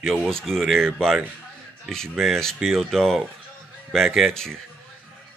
Yo, what's good, everybody? This your man Spill Dog back at you.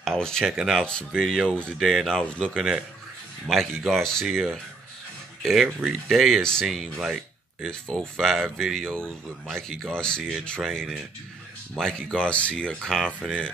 I was checking out some videos today and I was looking at Mikey Garcia. Every day it seems like it's four, five videos with Mikey Garcia training, Mikey Garcia confident,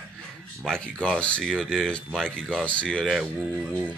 Mikey Garcia this, Mikey Garcia that, woo woo.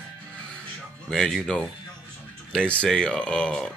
Man, you know, they say uh, uh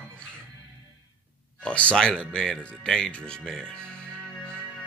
a silent man is a dangerous man.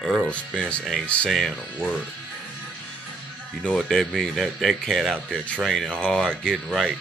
Earl Spence ain't saying a word. You know what that mean? That that cat out there training hard, getting right.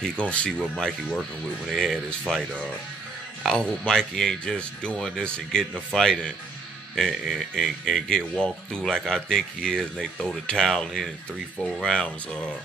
He gonna see what Mikey working with when they had this fight. Uh, I hope Mikey ain't just doing this and getting a fight and and, and, and get walked through like I think he is, and they throw the towel in in three, four rounds. Uh,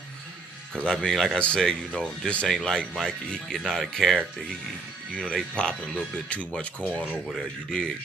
Cause I mean, like I said, you know, this ain't like Mikey. He getting out of character. He, he you know, they popping a little bit too much corn over there. You did.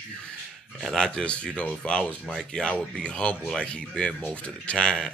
And I just, you know, if I was Mikey, I would be humble like he been most of the time.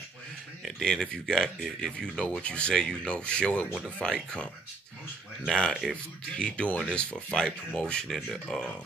And then if you got, if you know what you say, you know, show it when the fight comes. Now, if he doing this for fight promotion and to, uh,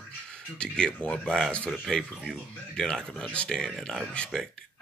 to get more buys for the pay per view, then I can understand and I respect it.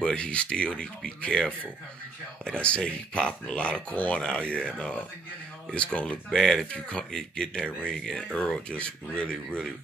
But he still needs to be careful. Like I say, he popping a lot of corn out here, and uh, it's gonna look bad if you come, get that ring and Earl just really, really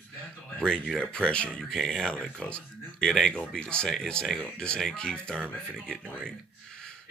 bring you that pressure and you can't handle it because it ain't gonna be the same. It's ain't gonna, this ain't Keith Thurman finna get in the ring.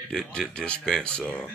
This, this Spence, uh,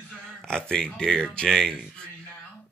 I think Derrick James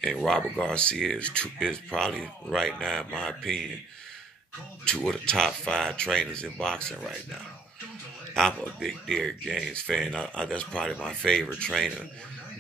and Robert Garcia is two, is probably right now, in my opinion, two of the top five trainers in boxing right now. I'm a big Derrick James fan. I, I, that's probably my favorite trainer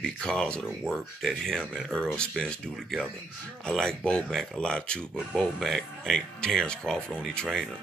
because of the work that him and Earl Spence do together. I like Bo Mack a lot too, but Bo Mack ain't Terrence Crawford only trainer.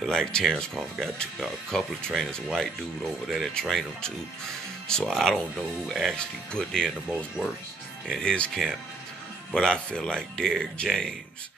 And like Terrence Crawford got two, a couple of trainers, a white dude over there that train him too. So I don't know who actually put in the most work in his camp. But I feel like Derrick James,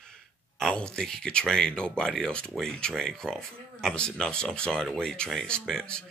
I don't think he could train nobody else the way he trained Crawford. I'm, no, I'm sorry, the way he trained Spence.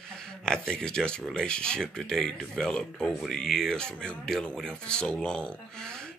I think it's just a relationship that they developed over the years from him dealing with him for so long.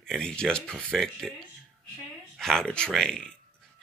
And he just perfected how to train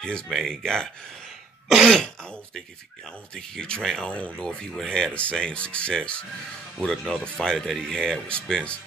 his main guy. I don't think if he, I don't think he could train. I don't know if he would have had the same success with another fighter that he had with Spence.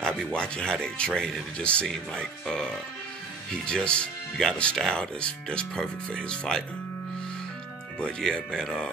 I'd be watching how they train, and it just seemed like uh, he just got a style that's that's perfect for his fighting. But yeah, man, uh,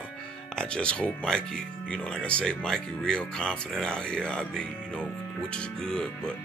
I just hope Mikey, you know, like I say, Mikey real confident out here. I mean, you know, which is good, but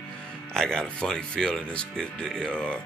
I got a funny feeling it, uh,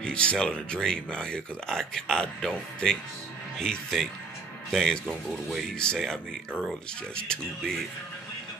he's selling a dream out here because I, I don't think he think things gonna go the way he say. I mean, Earl is just too big.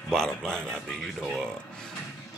Bottom line, I mean, you know, uh,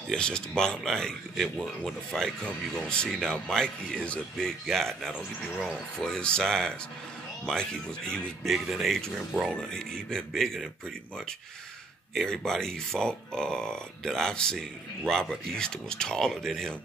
that's just the bottom line. It, when the fight come, you're gonna see. Now, Mikey is a big guy. Now, don't get me wrong. For his size, Mikey was he was bigger than Adrien Broner. He, he been bigger than pretty much everybody he fought uh, that I've seen. Robert Easter was taller than him,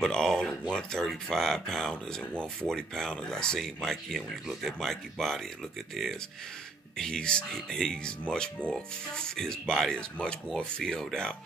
but all the 135 pounders and 140 pounders I seen Mikey. And when you look at Mikey body and look at this, he's he's much more. His body is much more filled out,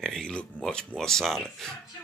and he looked much more solid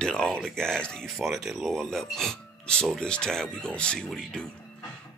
than all the guys that he fought at that lower level. So this time we gonna see what he do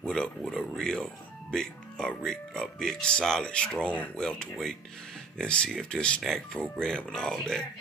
with a with a real big a, a big solid strong welterweight and see if this SNAC program and all that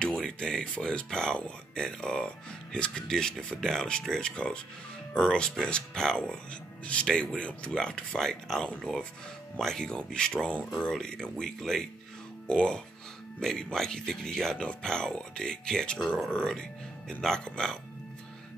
do anything for his power and uh, his conditioning for down the stretch because Earl Spence power stay with him throughout the fight. I don't know if Mikey gonna be strong early and weak late or maybe Mikey thinking he got enough power to catch Earl early and knock him out.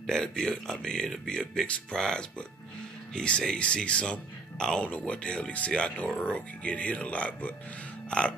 That'd be a, I mean it'd be a big surprise but he say he see something. I don't know what the hell he see. I know Earl can get hit a lot, but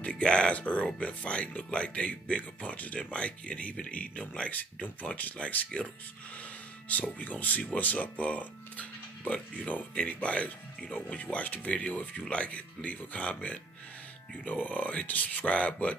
The guys Earl been fighting look like they bigger punches than Mikey, and he been eating them like them punches like Skittles. So we gonna see what's up. Uh, but you know, anybody, you know, when you watch the video, if you like it, leave a comment. You know, uh, hit the subscribe button.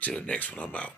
Till the next one, I'm out.